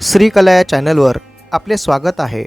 श्रीकला या चॅनलवर आपले स्वागत आहे.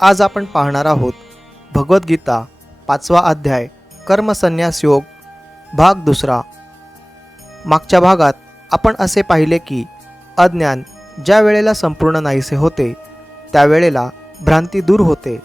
आज आपण पाहणार आहोत भगवद्गीता पाचवा अध्याय कर्मसन्यास योग भाग दुसरा. मागच्या भागात आपण असे पाहिले की अज्ञान ज्या वेळेला संपूर्ण नाहीसे होते त्यावेळेला भ्रांती दूर होते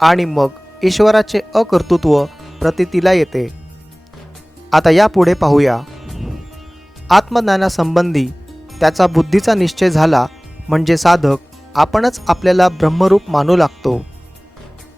आणि मग ईश्वराचे अकर्तृत्व प्रतितीला येते. आता यापुढे पाहूया. आत्मज्ञानासंबंधी त्याचा बुद्धीचा निश्चय झाला म्हणजे साधक आपणच आपल्याला ब्रह्मरूप मानू लागतो.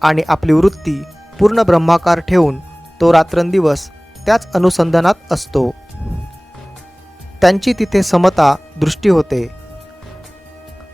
आणि आपली वृत्ती पूर्ण ब्रह्माकार ठेवून तो रात्रंदिवस त्याच अनुसंधानात असतो. त्यांची तिथे समता दृष्टी होते.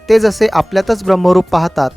ते जसे आपल्यातच ब्रह्मरूप पाहतात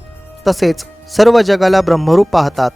तसेच सर्व जगाला ब्रह्मरूप पाहतात.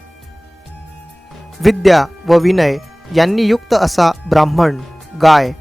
विद्या व विनय यांनी युक्त असा ब्राह्मण गाय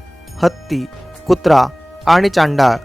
हत्ती कुत्रा आणि चांडाळ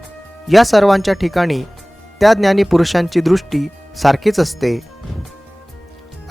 या सर्वांच्या ठिकाणी त्या ज्ञानी पुरुषांची दृष्टी सारखीच असते.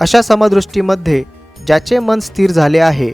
अशा समदृष्टीमध्ये ज्याचे मन स्थिर झाले आहे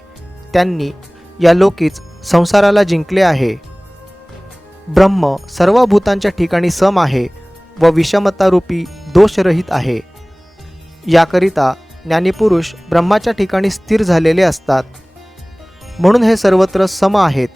त्यांनी या लोकीच संसाराला जिंकले आहे. ब्रह्म सर्व भूतांच्या ठिकाणी सम आहे व विषमतारूपी दोषरहित आहे. याकरिता ज्ञानीपुरुष ब्रह्माच्या ठिकाणी स्थिर झालेले असतात. म्हणून हे सर्वत्र सम आहेत.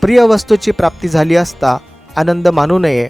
प्रिय वस्तूची प्राप्ती झाली असता आनंद मानू नये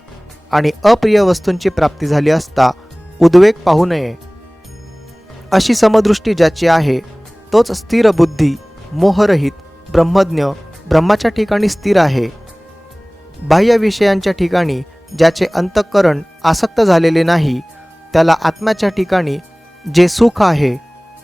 आणि अप्रिय वस्तूंची प्राप्ती झाली असता उद्वेग पाहू नये. अशी समदृष्टी ज्याची आहे तोच स्थिर बुद्धी मोहरहित ब्रह्मज्ञ ब्रह्माच्या ठिकाणी स्थिर आहे. बाह्य विषयांच्या ठिकाणी ज्याचे अंतःकरण आसक्त झालेले नाही त्याला आत्म्याच्या ठिकाणी जे सुख आहे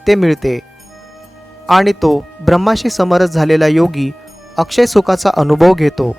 ते मिळते. आणि तो ब्रह्माशी समरस झालेला योगी अक्षय सुखाचा अनुभव घेतो.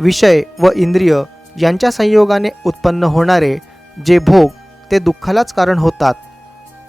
विषय व इंद्रिय यांच्या संयोगाने उत्पन्न होणारे जे भोग ते दुःखालाच कारण होतात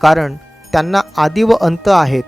कारण त्यांना आदि व अंत आहेत.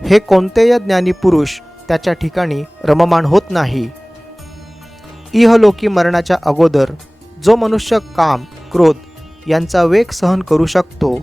हे कोणतेही ज्ञानी पुरुष त्याच्या ठिकाणी रममाण होत नाही. इहलोकी मरणाच्या अगोदर जो मनुष्य काम क्रोध यांचा वेग सहन करू शकतो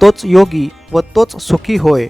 तोच योगी व तोच सुखी होय.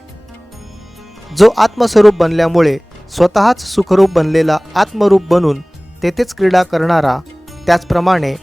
जो आत्मस्वरूप बनल्यामुळे स्वतःच सुखरूप बनलेला आत्मरूप बनून तेथेच क्रीडा करणारा त्याचप्रमाणे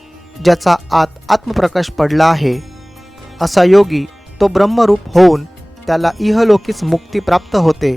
ज्याचा आत आत्मप्रकाश पडला आहे असा योगी तो ब्रह्मरूप होऊन त्याला इहलोकीच मुक्ती प्राप्त होते.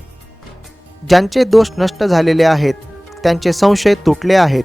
ज्यांचे दोष नष्ट झालेले आहेत त्यांचे संशय तुटले आहेत.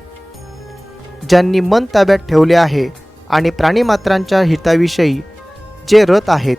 ज्यांनी मन ताब्यात ठेवले आहे आणि प्राणीमात्रांच्या हिताविषयी जे रथ आहेत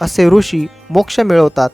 असे ऋषी मोक्ष मिळवतात.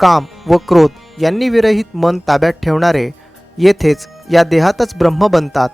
काम व क्रोध यांनी विरहित मन ताब्यात ठेवणारे येथेच या देहातच ब्रह्म बनतात.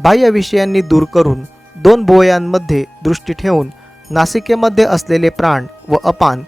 बाह्य विषयांनी दूर करून दोन बोयांमध्ये दृष्टी ठेवून नासिकेमध्ये असलेले प्राण व अपान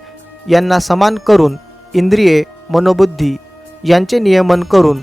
यांना समान करून इंद्रिये मनोबुद्धी यांचे नियमन करून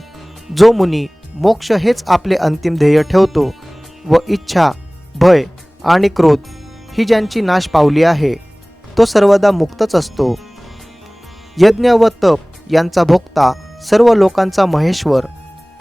जो मुनी मोक्ष हेच आपले अंतिम ध्येय ठेवतो व इच्छा भय आणि क्रोध ही ज्यांची नाश पावली आहे तो सर्वदा मुक्तच असतो. यज्ञ व तप यांचा भोक्ता सर्व लोकांचा महेश्वर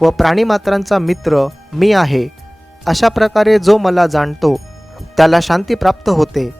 व प्राणीमात्रांचा मित्र मी आहे. अशा प्रकारे जो मला जाणतो त्याला शांती प्राप्त होते.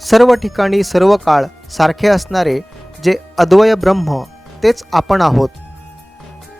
सर्व ठिकाणी सर्व काळ सारखे असणारे जे अद्वय ब्रह्म तेच आपण आहोत.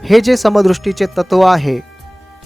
हे जे समदृष्टीचे तत्व आहे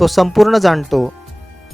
तो संपूर्ण जाणतो.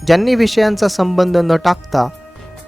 ज्यांनी विषयांचा संबंध न टाकता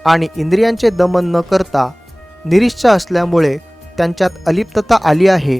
आणि इंद्रियांचे दमन न करता निरिश्च असल्यामुळे त्यांच्यात अलिप्तता आली आहे.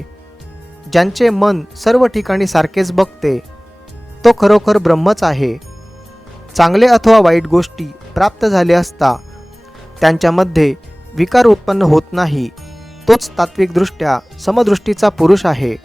ज्यांचे मन सर्व ठिकाणी सारखेच बघते तो खरोखर ब्रह्मच आहे. चांगले अथवा वाईट गोष्टी प्राप्त झाले असता त्यांच्यामध्ये विकार उत्पन्न होत नाही. तोच तात्विकदृष्ट्या समदृष्टीचा पुरुष आहे.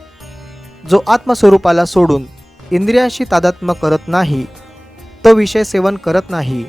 जो आत्मस्वरूपाला सोडून इंद्रियांशी तादात्म्य करत नाही तो विषय सेवन करत नाही.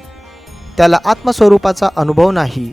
त्याला आत्मस्वरूपाचा अनुभव नाही.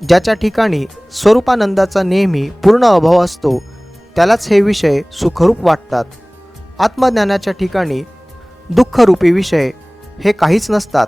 ज्याच्या ठिकाणी स्वरूपानंदाचा नेहमी पूर्ण अभाव असतो त्यालाच हे विषय सुखरूप वाटतात. आत्मज्ञानाच्या ठिकाणी दुःखरूपी विषय हे काहीच नसतात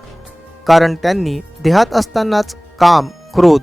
कारण त्यांनी देहात असतानाच काम क्रोध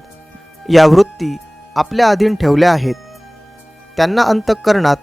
या वृत्ती आपल्या अधीन ठेवल्या आहेत. त्यांना अंतःकरणात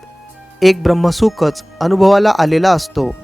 एक ब्रह्मसुखच अनुभवाला आलेला असतो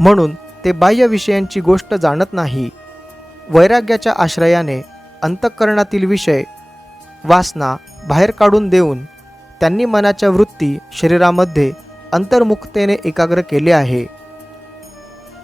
म्हणून ते बाह्य विषयांची गोष्ट जाणत नाही. वैराग्याच्या आश्रयाने अंतःकरणातील विषय वासना बाहेर काढून देऊन त्यांनी मनाच्या वृत्ती शरीरामध्ये अंतर्मुखतेने एकाग्र केले आहे.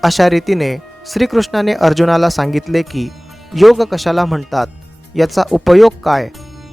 अशा रीतीने श्रीकृष्णाने अर्जुनाला सांगितले की योग कशाला म्हणतात? याचा उपयोग काय?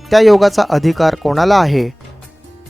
त्या योगाचा अधिकार कोणाला आहे?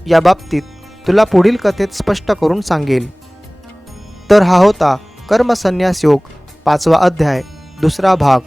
या बाबतीत तुला पुढील कथेत स्पष्ट करून सांगेल. तर हा होता कर्मसन्यास योग पाचवा अध्याय दुसरा भाग.